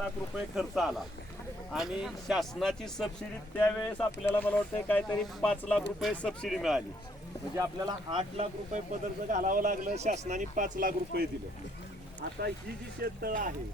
लाख रुपये खर्च आला. आणि शासनाची सबसिडी त्यावेळेस आपल्याला मला वाटतं काहीतरी पाच लाख रुपये सबसिडी मिळाली. म्हणजे आपल्याला आठ लाख रुपये पदरचं घालावं लागलं शासनाने पाच लाख रुपये दिले. आता ही जी शेततळ आहे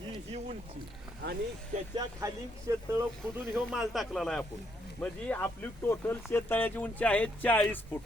ही ही उंची आणि त्याच्याखाली शेततळ खोदून हे माल टाकलेला आहे आपण. म्हणजे आपली टोटल शेततळ्याची उंची आहे चाळीस फूट.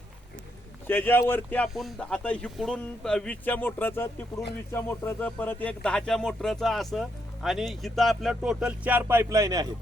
त्याच्यावरती आपण आता इकडून वीसच्या मोटरचं तिकडून वीसच्या मोटरचं परत एक दहाच्या मोटरचं असं आणि इथं आपल्या टोटल चार पाईपलाईन आहेत.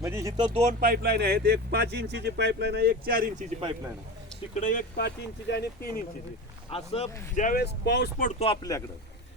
म्हणजे इथं दोन पाईपलाईन आहेत. एक पाच इंचीची पाईपलाईन आहे एक चार इंचीची पाईपलाईन आहे. तिकडे एक पाच इंचीची आणि तीन इंचीची. असं ज्यावेळेस पाऊस पडतो आपल्याकडं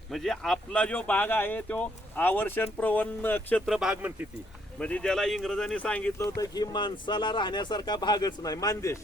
म्हणजे आपला जो भाग आहे तो आवर्षण प्रवण क्षेत्र भाग म्हणते ती. म्हणजे ज्याला इंग्रजांनी सांगितलं होतं की माणसाला राहण्यासारखा भागच नाही मानदेश.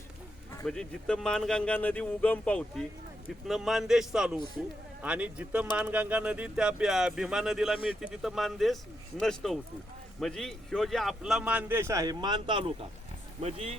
म्हणजे जिथं मानगंगा नदी उगम पावती तिथनं मानदेश चालू होतो. आणि जिथं मानगंगा नदी त्या भीमा नदीला मिळते तिथं मानदेश नष्ट होतो. म्हणजे ह्यो जे आपला मानदेश आहे मान तालुका म्हणजे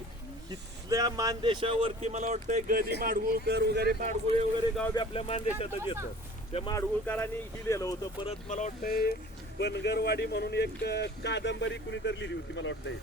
तिथल्या मानदेशावरती मला वाटतं गदी माडगुळकर वगैरे माडगुळे वगैरे गाव बी आपल्या मानदेशातच येतं. त्या माडगुळकरांनी लिहिलेलं होतं. परत मला वाटतंय बनगरवाडी म्हणून एक कादंबरी कुणीतरी लिहिली होती मला वाटतंय.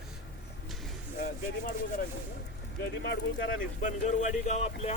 गदी माडगुळकरांची. गदी माडगुळकरांनी बनगरवाडी गाव आपल्या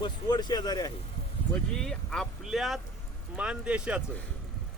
मसवड शेजारी आहे. म्हणजे आपल्या मानदेशाचं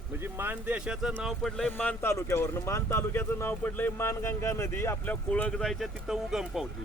म्हणजे मानदेशाचं नाव पडलंय मान तालुक्यावरनं. मान तालुक्याचं नाव पडलंय मानगंगा नदी. आपल्या कुळक जायच्या तिथं उगम पावती.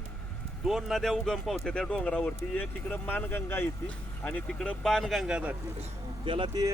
दोन नद्या उगम पावत्या त्या डोंगरावरती. एक इकडं मानगंगा येते आणि तिकडं बाणगंगा जाते. त्याला ती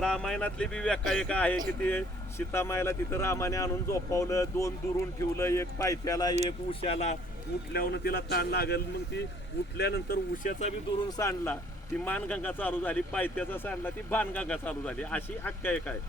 रामायणातली बी व्याख्या आहे की ते सीतामायला तिथं रामाने आणून झोपावलं दोन दुरून ठेवलं एक पायथ्याला एक उश्याला उठल्यावर तिला ताण लागल. मग ती उठल्यानंतर उश्याचा बी दुरून सांडला. ती मानगंगा चालू झाली. पायथ्याचा सांडला ती भानगंगा चालू झाली. अशी आख्यायिका आहे.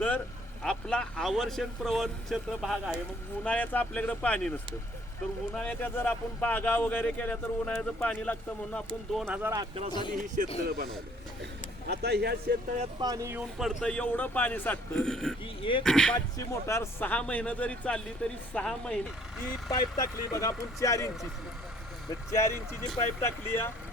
तर आपला आवर्षण प्रवण क्षेत्र भाग आहे. मग उन्हाळ्याचं आपल्याकडे पाणी नसतं. तर उन्हाळ्याच्या जर आपण बागा वगैरे केल्या तर उन्हाळ्याचं पाणी लागतं म्हणून आपण दोन हजार अकरा साली ही शेततळं बनवलं. आता ह्या शेततळ्यात पाणी येऊन पडतं एवढं पाणी साठतं की एक पाचशे मोटार सहा महिने जरी चालली तरी सहा महिने ती पाईप टाकली बघा आपण चार इंचीची. चार इंचीची पाईप टाकली या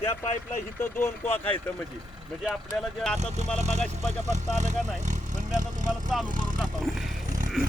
त्या पाईपला इथं दोन कॉक आहेत म्हणजे. म्हणजे आपल्याला जे आता तुम्हाला मगाशी बघा पत्ता आलं का नाही पण मी आता तुम्हाला चालू करून दाखवतो म्हणजे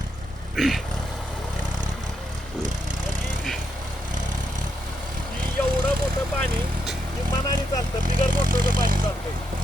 की एवढं मोठं पाणी की मनाने चालतं बिगर मोठं पाणी चालतं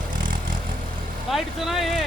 लाईटचं नाही हे.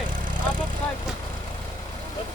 आपोआप लाइट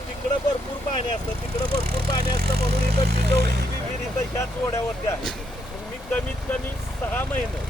तिकडं भरपूर पाणी असतं तिकडं भरपूर पाणी असतं म्हणून इथं तिजवळीची बी विहीर इथं ह्याच ओढ्यावरती आहे. मी कमीत कमी सहा महिने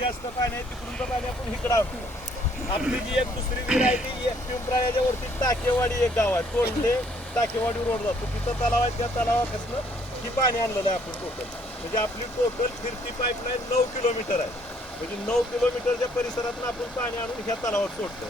जास्त पाणी आहे तिकडूनचं पाणी आपण इकडं आणतो. आपली जी एक दुसरी विहीर आहे ती एक पिंपळा वरती टाकेवाडी एक गाव आहे. तोंडले टाकेवाडी रोड जातो. तिथं तलाव आहे त्या तलावापासून ही पाणी आणलेलं आहे आपण टोटल. म्हणजे आपली टोटल फिरती पाईपलाईन नऊ किलोमीटर आहे. म्हणजे नऊ किलोमीटरच्या परिसरातून आपण पाणी आणून ह्या तलावात सोडतो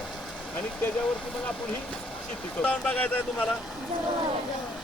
आणि त्याच्यावरती मग आपण ही शेती करतो बघायचं आहे तुम्हाला?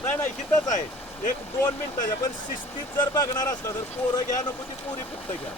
नाही नाही हिथंच आहे. एक दोन मिनिटाच्या पण शिस्तीत जर बघणार असलं तर पोरं घ्या नको ती पोरी फक्त घ्या.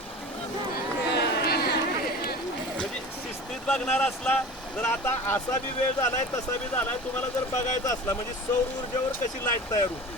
म्हणजे शिस्तीत बघणार असला तर आता असा बी वेळ झालाय तसा बी झालाय तुम्हाला जर बघायचा असला म्हणजे सौर ऊर्जेवर कशी लाइट तयार होती?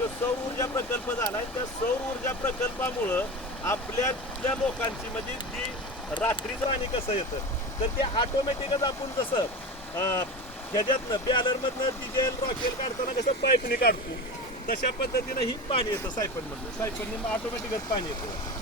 तो सौर ऊर्जा प्रकल्प झालाय त्या सौर ऊर्जा प्रकल्पामुळं आपल्यातल्या लोकांची म्हणजे जी रात्रीचं पाणी कसं येतं तर ते ऑटोमॅटिकच आपण जसं ह्याच्यातनं बॅलरमधनं डिझेल रॉकेल काढताना कसं पाईपने काढतो तशा पद्धतीनं ही पाणी येतं सायपनमधनं सायपनने ऑटोमॅटिकच पाणी येतं.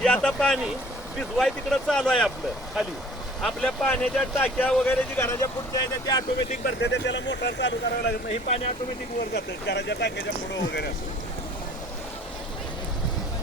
हे आता पाणी भिजवाय तिकडं चालू आहे आपलं खाली. आपल्या पाण्याच्या टाक्या वगैरे जी घराच्या पुढच्या आहेत त्या ऑटोमॅटिक भरतात त्याला मोटार चालू करावं लागत नाही. हे पाणी ऑटोमॅटिक वर जातं घराच्या टाक्याच्या पुढं वगैरे असं.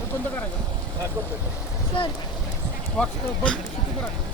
बंद करायचं? हा, वॉक्स बंद किती करायचं?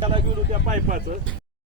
त्याला गेलो त्या पाईपाचं